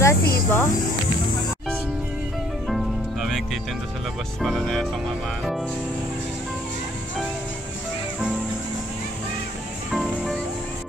Rasibo? Dami nagtitinda sa labas pala na itong ama.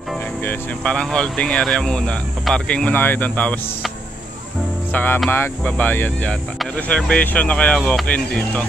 Ayan guys, yung parang holding area muna. Paparking muna kayo doon tapos saka magbabayad yata. May reservation na kaya walk-in dito.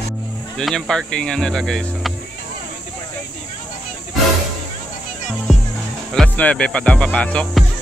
Diyan yung parkingan nila guys. Oh. Alas 9 pa daw papasok.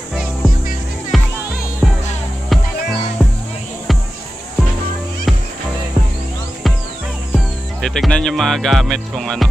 Titignan yung mga gamit kung ano.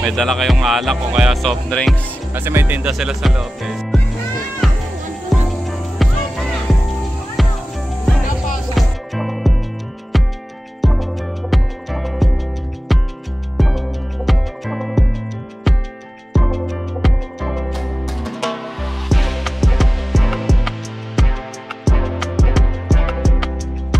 May dala kayong alak o kaya soft drinks. Kasi may tinda sila sa loob guys.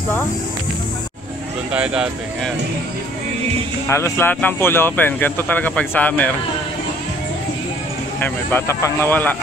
Rasibo? Doon tayo dati. Ayan. Halos lahat ng pool open. Ganito talaga pag summer. Ay, may bata pang nawala.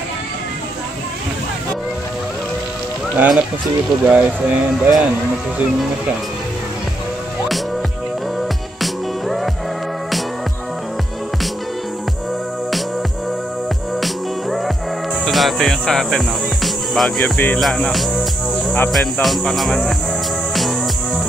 Nahanap na si Ibo guys. And ayan, magsusimming na siya. Ito dati yung sa atin, no? Baguio Villa, no? Up and down pa naman. Eh.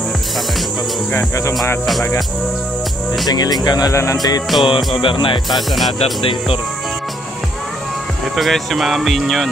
Hindi talaga palugan. Kaso mahal talaga. Isingiling ka na lang ng day tour overnight. Tapos another day tour. Ito guys yung mga minion.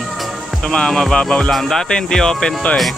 Ito mga mababaw lang. Dati hindi open to eh.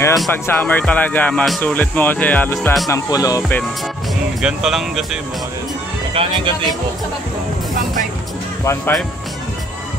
Ngayon pag summer talaga, masulit mo kasi halos lahat ng pool open. Hmm, ganito lang ang gazebo. Magkano yung gazebo? 1.5. 1.5?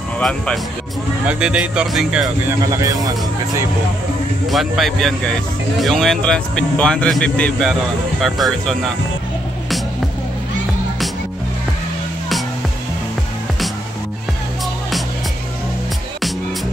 Oh, 1.5. Magde-day din kayo. Ganyan kalaki yung ano, gazebo. 1.5 yan guys. Yung entrance fee, 250 pero per person na.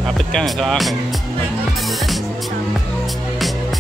Kapit ka na sa akin.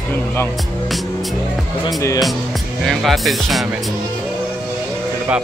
Yun lang. Pero hindi yan. Yung cottage namin. Sila.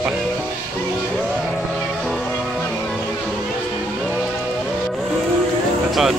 Pool.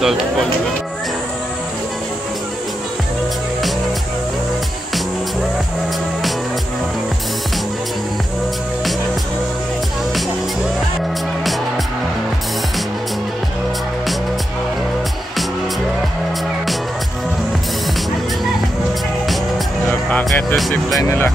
Uh, packet yung zipline nila.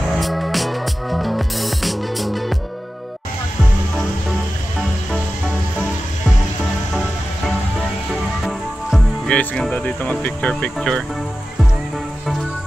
Guys, ganda dito mag picture picture.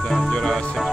Sa Jurassic.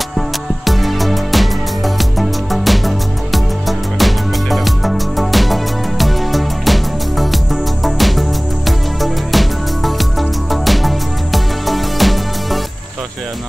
Si ano.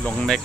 Long neck.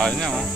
Paa niya, oh.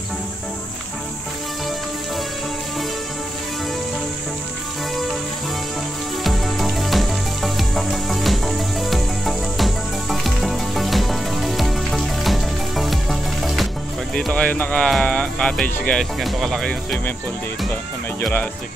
Pag dito kayo naka-cottage guys, ganito kalaki yung swimming pool dito sa may Jurassic.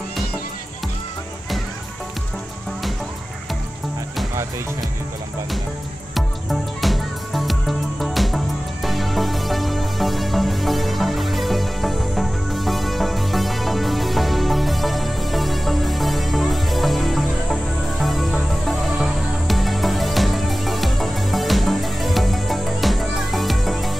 At yung cottage na dito lang banda.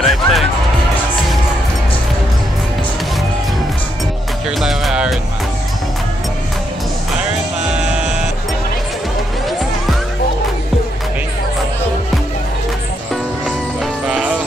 Diretso eh. Picture tayo kay Iron Man. Iron Man! Okay. Wow.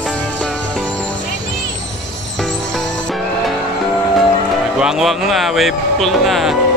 Nagwangwang na, wave pool na.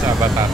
sahabatan.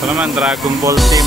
Teman-teman, kumpul tim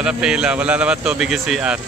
Ah, bata pila. Wala naman tubig yung CR.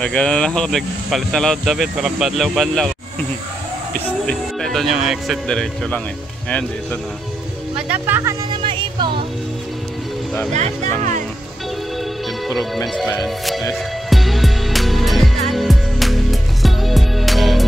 Nagano na ako, nagpalit na lang ako damit, parang banlaw-banlaw. Piste. Ito yung exit, diretso lang eh. Ayan, dito na. Madapa ka na naman, Ibo. Dami na silang improvements pa yan. Yes.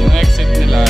Yung exit nila